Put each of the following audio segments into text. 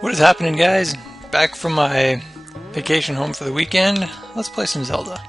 What is happening, guys? Back from my vacation home for the weekend. Let's play some Zelda.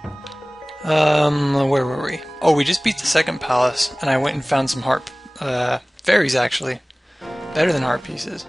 Um, where were we? Oh, we just beat the second palace, and I went and found some heart, uh, fairies actually. Better than heart pieces.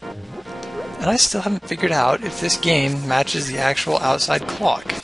And I still haven't figured out if this game matches the actual outside clock.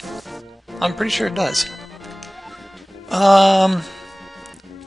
I'm pretty sure it does. Um,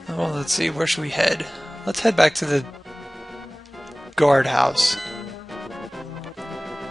well, let's see, where should we head? Let's head back to the guardhouse.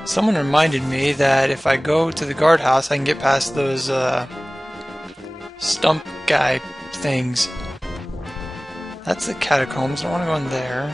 Someone reminded me that if I go to the guardhouse, I can get past those uh, stump guy things. That's the catacombs. I don't want to go in there.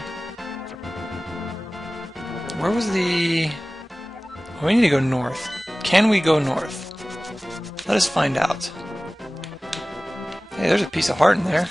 Where was the... Oh, we need to go north. Can we go north? Let us find out. Hey, there's a piece of heart in there.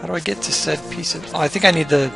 How do I get to said piece of... Oh, I think I need the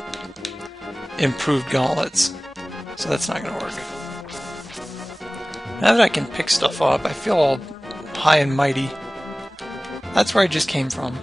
improved gauntlets. So that's not going to work. Now that I can pick stuff up, I feel all high and mighty. That's where I just came from.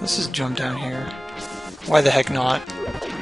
Let's just jump down here. Why the heck not?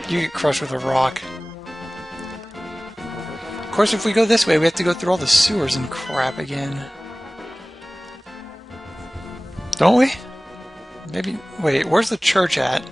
You get crushed with a rock. Of course, if we go this way, we have to go through all the sewers and crap again. Don't we? Maybe... Wait, where's the church at?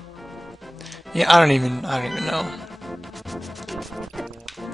Yeah, I don't even... I don't even know.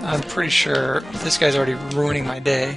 I'm pretty sure this guy's already ruining my day.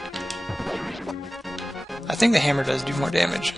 I think the hammer does do more damage.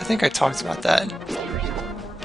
I think I talked about that.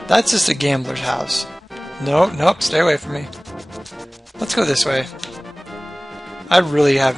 That's just a gambler's house. Nope, nope, stay away from me. Let's go this way. I really have...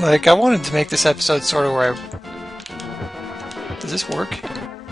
Like, I wanted to make this episode sort of where I... Does this work?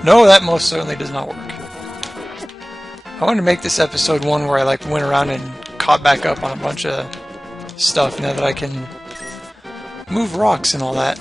No, that most certainly does not work. I wanted to make this episode one where I, like, went around and caught back up on a bunch of stuff now that I can move rocks and all that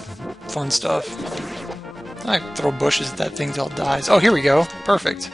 fun stuff. I throw bushes at that thing till it dies. Oh, here we go. Perfect.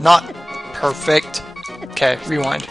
Not perfect. Okay, rewind.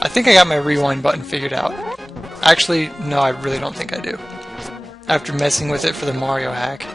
I think I got my rewind button figured out. Actually, no, I really don't think I do. After messing with it for the Mario hack.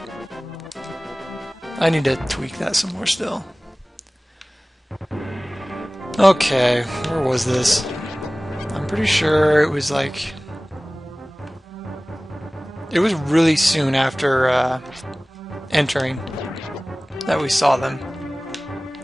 I need to tweak that some more still. Okay, where was this? I'm pretty sure it was like... It was really soon after uh, entering that we saw them.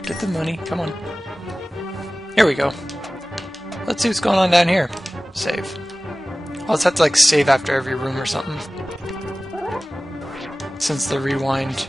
Get the money, come on. Here we go. Let's see what's going on down here. Save. I'll just have to like save after every room or something. Since the rewind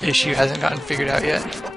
issue hasn't gotten figured out yet.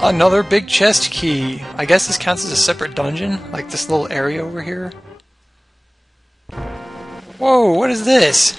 Another big chest key. I guess this counts as a separate dungeon, like this little area over here. Whoa, what is this?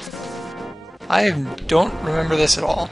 I don't remember this at all.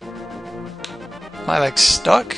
Am I like stuck?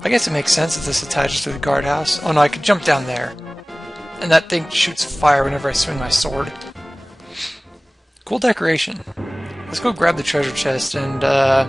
I guess it makes sense if this attaches to the guardhouse. Oh no, I could jump down there. And that thing shoots fire whenever I swing my sword. Cool decoration. Let's go grab the treasure chest and, uh...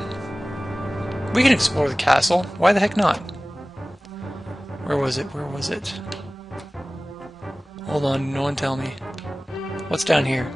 We can explore the castle. Why the heck not? Where was it? Where was it? Hold on, no one tell me. What's down here?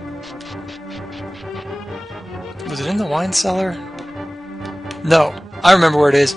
Was it in the wine cellar? No, I remember where it is.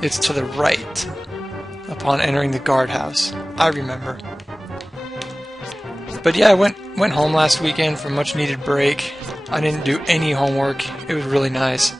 It's to the right, upon entering the guardhouse. I remember. But yeah, I went went home last weekend for a much needed break. I didn't do any homework. It was really nice.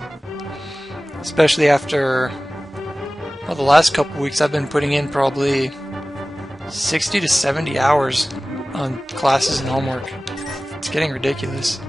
Especially after well, the last couple weeks I've been putting in probably 60 to 70 hours on classes and homework. It's getting ridiculous.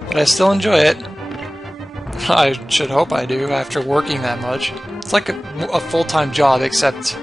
But I still enjoy it. I should hope I do after working that much. It's like a, a full-time job except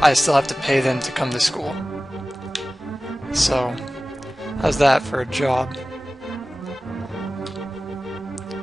I still have to pay them to come to school. So, how's that for a job?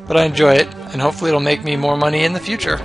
But I enjoy it, and hopefully it'll make me more money in the future.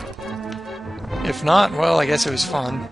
If not, well, I guess it was fun.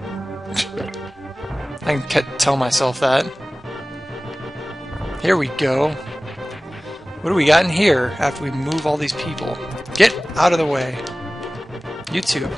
I can tell myself that. Here we go. What do we got in here after we move all these people? Get out of the way. You too.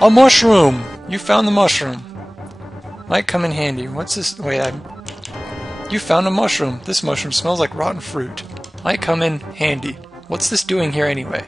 A mushroom! You found the mushroom. Might come in handy. What's this? Wait, I... You found a mushroom. This mushroom smells like rotten fruit. Might come in handy. What's this doing here anyway?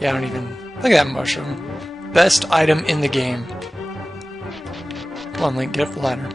Yeah, I don't even... Look at that mushroom. Best item in the game. Come on, Link, get up the ladder.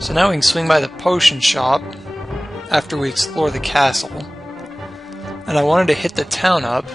So now we can swing by the potion shop after we explore the castle. And I wanted to hit the town up.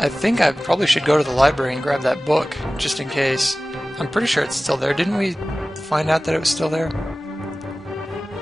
I think I probably should go to the library and grab that book, just in case. I'm pretty sure it's still there. Didn't we find out that it was still there?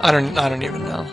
I don't I don't even know.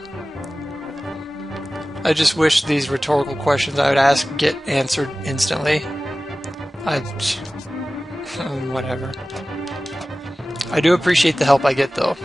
I just wish these rhetorical questions I would ask get answered instantly. I whatever. I do appreciate the help I get though.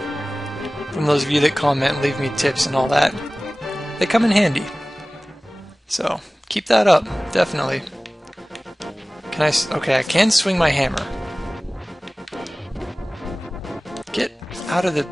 From those of you that comment and leave me tips and all that. They come in handy. So, keep that up, definitely. Can I okay, I can swing my hammer. Out of the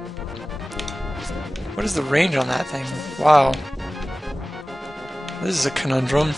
What is the range on that thing? Wow. This is a conundrum.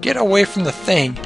Get away from the thing.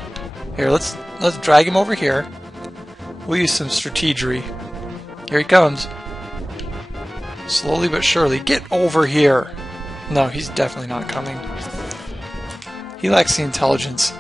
Here, let's let's drag him over here. We'll use some strategery. Here he comes. Slowly but surely. Get over here! No, he's definitely not coming. He lacks the intelligence.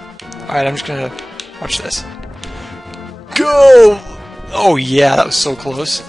Alright, I'm just gonna watch this. Go! Oh yeah, that was so close.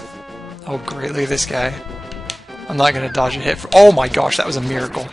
Oh great, look at this guy. I'm not gonna dodge a hit for- Oh my gosh, that was a miracle.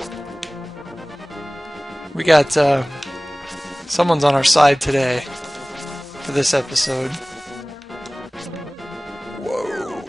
We got, uh, someone's on our side today for this episode. Whoa.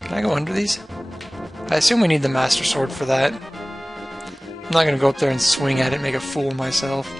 Can I go under these? I assume we need the Master Sword for that. I'm not gonna go up there and swing at it and make a fool of myself.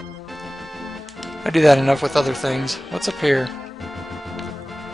I do that enough with other things. What's up here?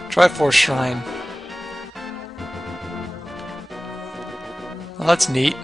Triforce Shrine. Well, that's neat.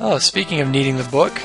Oh, speaking of needing the book.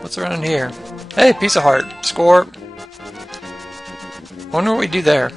What's around here? Hey, piece of heart. Score. wonder what we do there.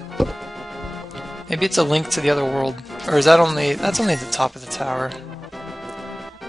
Maybe it's a link to the other world. Or is that only... That's only at the top of the tower.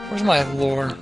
Where's my lore?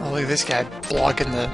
Oh, look at this guy blocking the...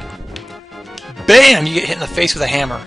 BAM! You get hit in the face with a hammer.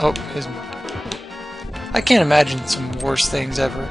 Oh, his... I can't imagine some worse things ever.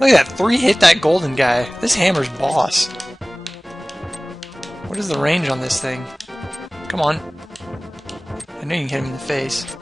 Look at that, three hit that golden guy. This hammer's boss. What is the range on this thing? Come on. I know you can hit him in the face.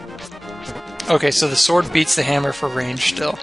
Okay, so the sword beats the hammer for range still.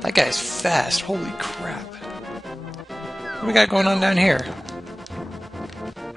That guy's fast, holy crap. What do we got going on down here?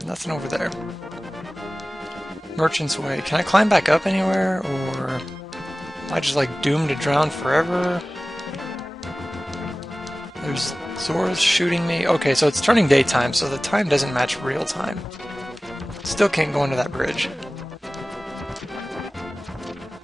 Nothing over there. Merchant's Way. Can I climb back up anywhere, or am I just like doomed to drown forever? There's Zora's shooting me. Okay, so it's turning daytime, so the time doesn't match real time. Still can't go into that bridge.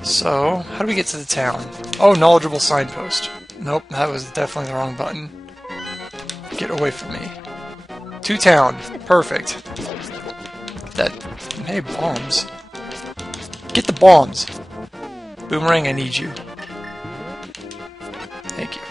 So, how do we get to the town? Oh, knowledgeable signpost. Nope, that was definitely the wrong button. Get away from me. To town. Perfect. That Hey, bombs. Get the bombs! Boomerang, I need you. Thank you.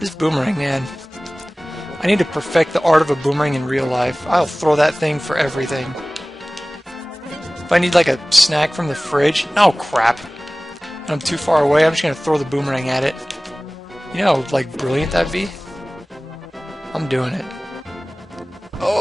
This boomerang, man. I need to perfect the art of a boomerang in real life. I'll throw that thing for everything. If I need like a snack from the fridge, oh crap. And I'm too far away, I'm just gonna throw the boomerang at it. You know like brilliant that'd be? I'm doing it.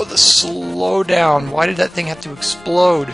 The slowdown. Why did that thing have to explode?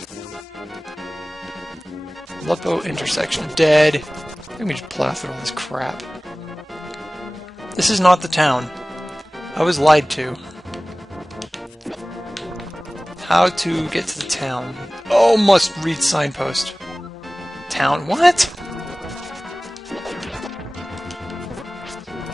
Lupo intersection. Dead. Let me just plow through all this crap. This is not the town. I was lied to. How to get to the town. Oh, must read signpost. Town. What?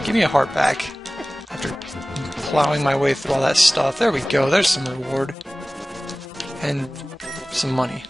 Give me a heart back. Plowing my way through all that stuff. There we go, there's some reward. And some money.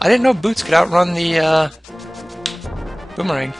I didn't know boots could outrun the, uh, boomerang.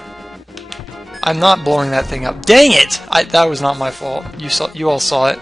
I'm not blowing that thing up. Dang it! I, that was not my fault. You saw, you all saw it.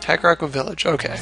Kakariko Village, okay.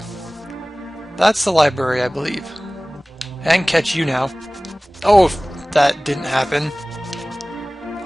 That's the library, I believe. And catch you now. Oh, if that didn't happen.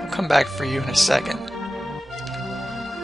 I'll come back for you in a second.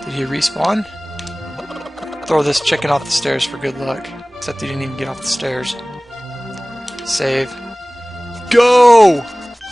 Did he respawn? Throw this chicken off the stairs for good luck. Except he didn't even get off the stairs. Save. Go!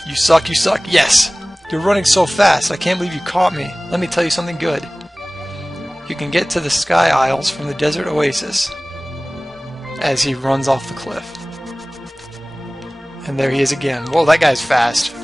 You suck, you suck. Yes! You're running so fast. I can't believe you caught me. Let me tell you something good. You can get to the Sky Isles from the Desert Oasis as he runs off the cliff. And there he is again. Whoa, that guy's fast.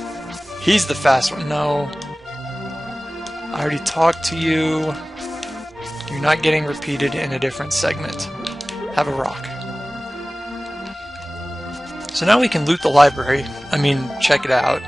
He's the fast one. No. I already talked to you. You're not getting repeated in a different segment. Have a rock. So now we can loot the library. I mean, check it out.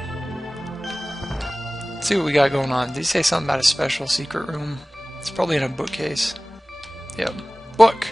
Let's see what we got going on. Did he say something about a special secret room? It's probably in a bookcase. Yep. Book!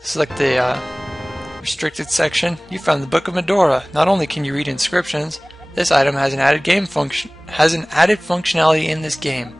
Select the uh, restricted section. You found the Book of Mudora. Not only can you read inscriptions, this item has an added game function has an added functionality in this game.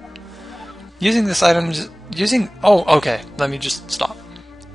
Using this item using oh okay, let me just stop.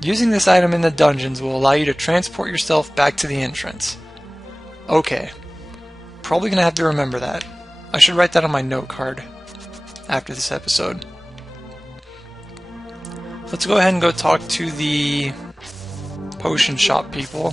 Using this item in the dungeons will allow you to transport yourself back to the entrance. Okay. Probably gonna have to remember that. I should write that on my note card after this episode. Let's go ahead and go talk to the potion shop people.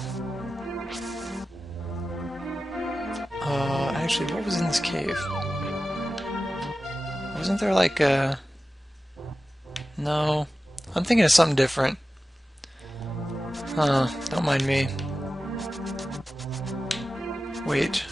Uh, actually, what was in this cave? Wasn't there like a... No. I'm thinking of something different. Huh, don't mind me. Wait.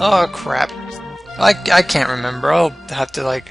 Oh, crap. I, I can't remember. I'll have to, like,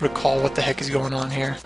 recall what the heck is going on here.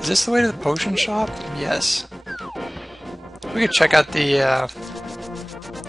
Is this the way to the potion shop? Yes. We could check out the uh,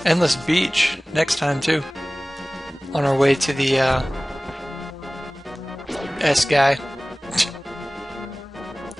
Endless Beach next time, too. On our way to the uh, S guy.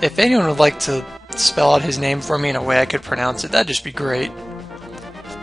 if anyone would like to spell out his name for me in a way I could pronounce it, that'd just be great.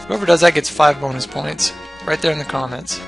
Whoever does that gets five bonus points. Right there in the comments.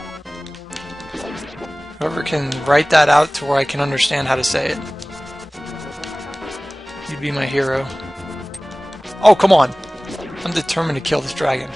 Whoever can write that out to where I can understand how to say it. You'd be my hero. Oh, come on! I'm determined to kill this dragon.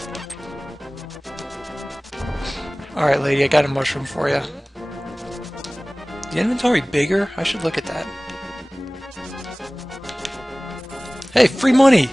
Alright, lady, I got a mushroom for you. The inventory bigger? I should look at that. Hey, free money!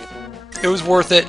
It was worth it.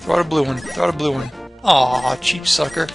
Throw out a blue one. Throw out a blue one. Aw, cheap sucker.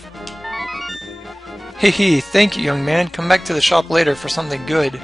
Hee hee, thank you, young man. Come back to the shop later for something good.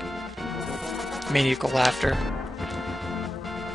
Maniacal laughter.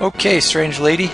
Okay, strange lady.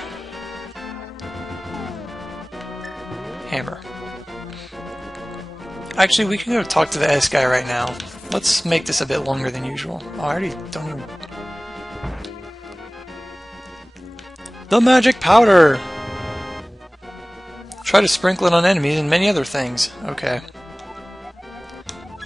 Actually, we can go talk to the S guy right now. Let's make this a bit longer than usual. Oh, I already don't even... The magic powder! Try to sprinkle it on enemies and many other things. Okay.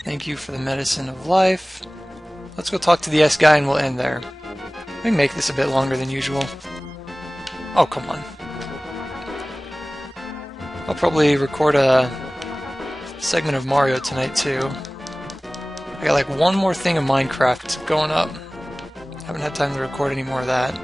Thank you for the medicine of life. Let's go talk to the S guy and we'll end there. Let me make this a bit longer than usual. Oh, come on. I'll probably record a segment of Mario tonight too. I got like one more thing of Minecraft going up. Haven't had time to record any more of that.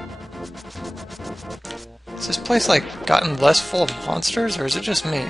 Has this place like gotten less full of monsters, or is it just me?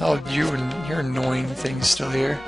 Oh, you and your annoying thing's still here.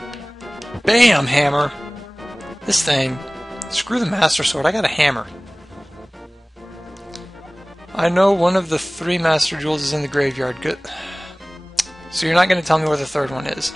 Bam! Hammer! This thing. Screw the Master Sword, I got a hammer. I know one of the three Master Jewels is in the graveyard. Good. So you're not going to tell me where the third one is?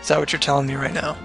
Is that what you're telling me right now?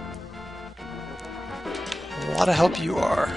A lot of help you are.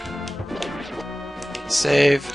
Save.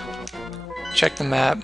Check the map.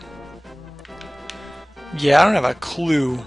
Yeah, I don't have a clue.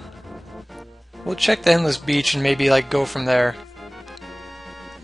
We'll check the Endless Beach and maybe like go from there.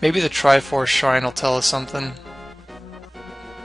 Maybe the Triforce Shrine will tell us something.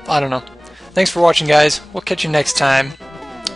I don't know. Thanks for watching, guys. We'll catch you next time,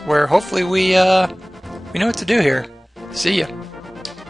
where hopefully we uh, we know what to do here. See ya.